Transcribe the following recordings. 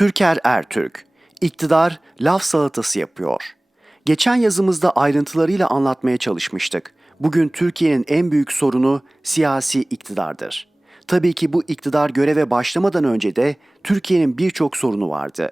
Türker Ertürk, iktidar laf salatası yapıyor. Geçen yazımızda ayrıntılarıyla anlatmaya çalışmıştık. Bugün Türkiye'nin en büyük sorunu siyasi iktidardır. Tabii ki bu iktidar göreve başlamadan önce de Türkiye'nin birçok sorunu vardı.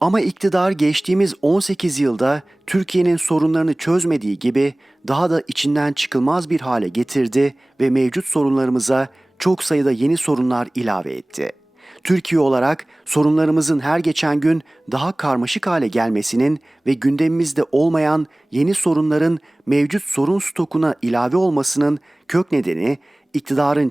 Ama iktidar geçtiğimiz 18 yılda Türkiye'nin sorunlarını çözmediği gibi daha da içinden çıkılmaz bir hale getirdi ve mevcut sorunlarımıza çok sayıda yeni sorunlar ilave etti. Türkiye olarak sorunlarımızın her geçen gün daha karmaşık hale gelmesinin ve gündemimizde olmayan yeni sorunların mevcut sorun stokuna ilave olmasının kök nedeni iktidarın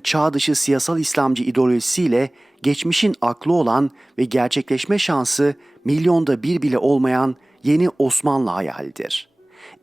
çağ dışı siyasal İslamcı ideolojisiyle geçmişin aklı olan ve gerçekleşme şansı milyonda bir bile olmayan yeni Osmanlı hayalidir.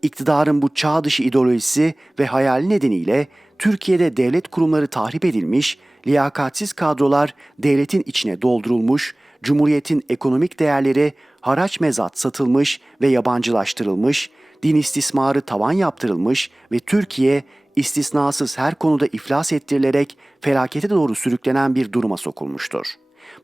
İktidarın bu çağ dışı ideolojisi ve hayali nedeniyle Türkiye'de devlet kurumları tahrip edilmiş, liyakatsiz kadrolar devletin içine doldurulmuş, Cumhuriyetin ekonomik değerleri haraç mezat satılmış ve yabancılaştırılmış, din istismarı tavan yaptırılmış ve Türkiye istisnasız her konuda iflas ettirilerek felakete doğru sürüklenen bir duruma sokulmuştur.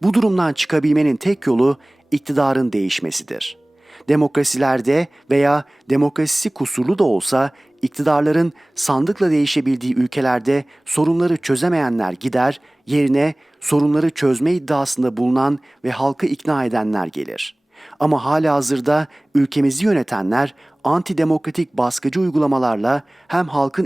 Bu durumdan çıkabilmenin tek yolu iktidarın değişmesidir. Demokrasilerde veya demokrasisi kusurlu da olsa iktidarların sandıkla değişebildiği ülkelerde sorunları çözemeyenler gider, yerine sorunları çözme iddiasında bulunan ve halkı ikna edenler gelir. Ama hala hazırda ülkemizi yönetenler antidemokratik baskıcı uygulamalarla hem halkın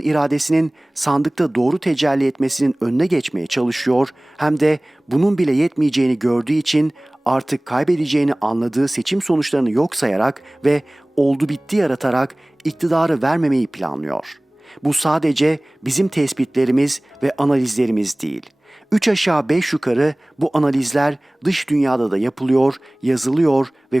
iradesinin sandıkta doğru tecelli etmesinin önüne geçmeye çalışıyor hem de bunun bile yetmeyeceğini gördüğü için artık kaybedeceğini anladığı seçim sonuçlarını yok sayarak ve oldu bitti yaratarak iktidarı vermemeyi planlıyor. Bu sadece bizim tespitlerimiz ve analizlerimiz değil. Üç aşağı beş yukarı bu analizler dış dünyada da yapılıyor, yazılıyor ve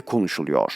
konuşuluyor.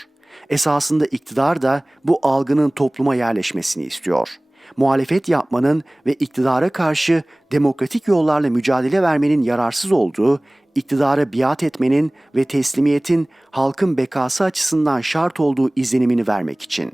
Esasında iktidar da bu algının topluma yerleşmesini istiyor. Muhalefet yapmanın ve iktidara karşı demokratik yollarla mücadele vermenin yararsız olduğu, iktidara biat etmenin ve teslimiyetin halkın bekası açısından şart olduğu izlenimini vermek için.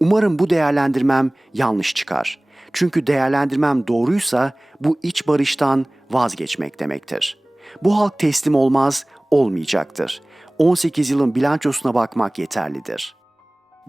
Umarım bu değerlendirmem yanlış çıkar. Çünkü değerlendirmem doğruysa bu iç barıştan vazgeçmek demektir. Bu halk teslim olmaz, olmayacaktır. 18 yılın bilançosuna bakmak yeterlidir.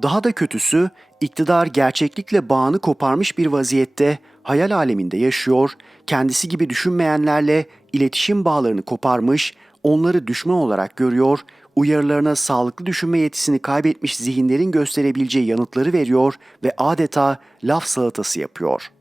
Daha da kötüsü iktidar gerçeklikle bağını koparmış bir vaziyette hayal aleminde yaşıyor, kendisi gibi düşünmeyenlerle iletişim bağlarını koparmış, onları düşman olarak görüyor, uyarılarına sağlıklı düşünme yetisini kaybetmiş zihinlerin gösterebileceği yanıtları veriyor ve adeta laf salatası yapıyor.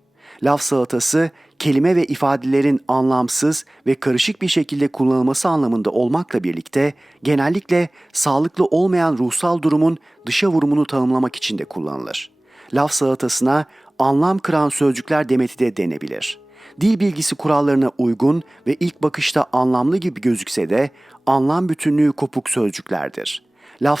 Laf salatası kelime ve ifadelerin anlamsız ve karışık bir şekilde kullanılması anlamında olmakla birlikte genellikle sağlıklı olmayan ruhsal durumun dışa vurumunu tanımlamak için de kullanılır. Laf salatasına anlam kıran sözcükler demeti de denebilir. Dil bilgisi kurallarına uygun ve ilk bakışta anlamlı gibi gözükse de anlam bütünlüğü kopuk sözcüklerdir. Laf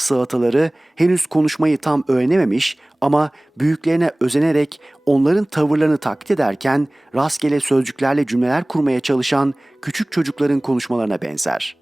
salataları henüz konuşmayı tam öğrenememiş ama büyüklerine özenerek onların tavırlarını taklit ederken rastgele sözcüklerle cümleler kurmaya çalışan küçük çocukların konuşmalarına benzer.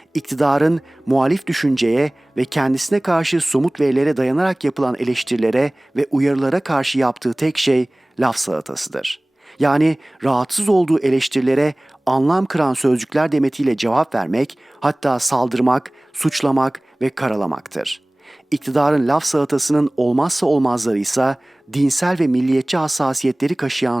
İktidarın muhalif düşünceye ve kendisine karşı somut verilere dayanarak yapılan eleştirilere ve uyarılara karşı yaptığı tek şey laf salatasıdır. Yani rahatsız olduğu eleştirilere anlam kıran sözcükler demetiyle cevap vermek, hatta saldırmak, suçlamak ve karalamaktır. İktidarın laf salatasının olmazsa olmazları ise dinsel ve milliyetçi hassasiyetleri kaşıyan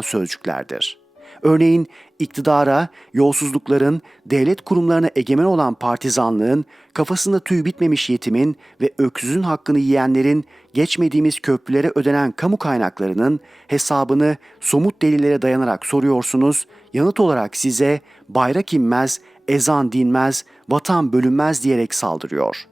sözcüklerdir. Örneğin iktidara, yolsuzlukların, devlet kurumlarına egemen olan partizanlığın, kafasında tüy bitmemiş yetimin ve öksüzün hakkını yiyenlerin geçmediğimiz köprülere ödenen kamu kaynaklarının hesabını somut delillere dayanarak soruyorsunuz. Yanıt olarak size bayrak inmez, ezan dinmez, vatan bölünmez diyerek saldırıyor.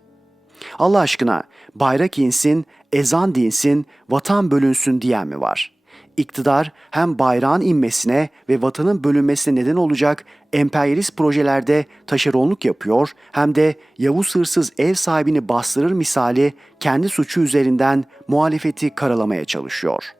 Allah aşkına bayrak insin, ezan dinsin, vatan bölünsün diyen mi var?'' İktidar hem bayrağın inmesine ve vatanın bölünmesine neden olacak emperyalist projelerde taşeronluk yapıyor hem de Yavuz hırsız ev sahibini bastırır misali kendi suçu üzerinden muhalefeti karalamaya çalışıyor.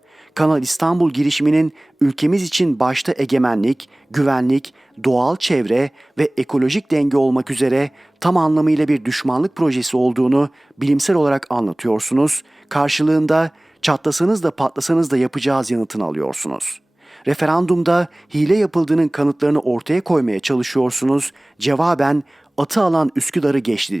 Kanal İstanbul girişiminin ülkemiz için başta egemenlik, güvenlik, doğal çevre ve ekolojik denge olmak üzere tam anlamıyla bir düşmanlık projesi olduğunu bilimsel olarak anlatıyorsunuz. Karşılığında çatlasanız da patlasanız da yapacağız yanıtını alıyorsunuz. Referandumda hile yapıldığının kanıtlarını ortaya koymaya çalışıyorsunuz. Cevaben atı alan Üsküdar'ı geçti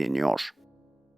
deniyor.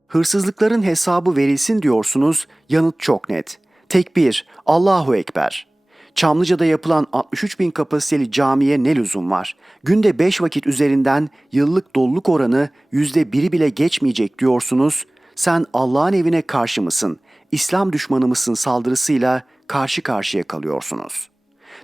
Hırsızlıkların hesabı verilsin diyorsunuz, yanıt çok net. Tekbir, Allahu Ekber. Çamlıca'da yapılan 63 bin kapasiteli camiye ne lüzum var? Günde 5 vakit üzerinden yıllık doluluk oranı %1'i bile geçmeyecek diyorsunuz. Sen Allah'ın evine karşı mısın? İslam düşmanı mısın saldırısıyla karşı karşıya kalıyorsunuz.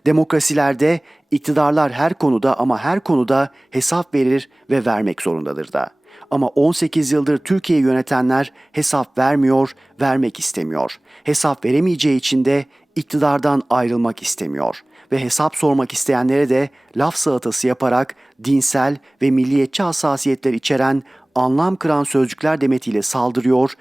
Demokrasilerde iktidarlar her konuda ama her konuda hesap verir ve vermek zorundadır da. Ama 18 yıldır Türkiye'yi yönetenler hesap vermiyor, vermek istemiyor. Hesap veremeyeceği için de iktidardan ayrılmak istemiyor ve hesap sormak isteyenlere de laf salatası yaparak dinsel ve milliyetçi hassasiyetler içeren anlam kıran sözcükler demetiyle saldırıyor,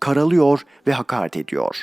karalıyor ve hakaret ediyor.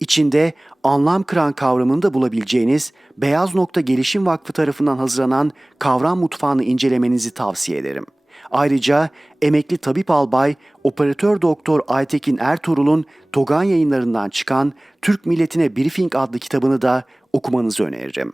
İçinde anlam kıran kavramını da bulabileceğiniz Beyaz Nokta Gelişim Vakfı tarafından hazırlanan kavram mutfağını incelemenizi tavsiye ederim. Ayrıca emekli tabip albay operatör doktor Aytekin Ertuğrul'un Togan yayınlarından çıkan Türk Milletine Briefing adlı kitabını da okumanızı öneririm.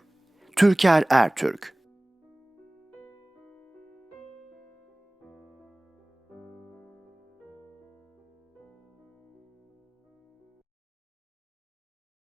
Türker Ertürk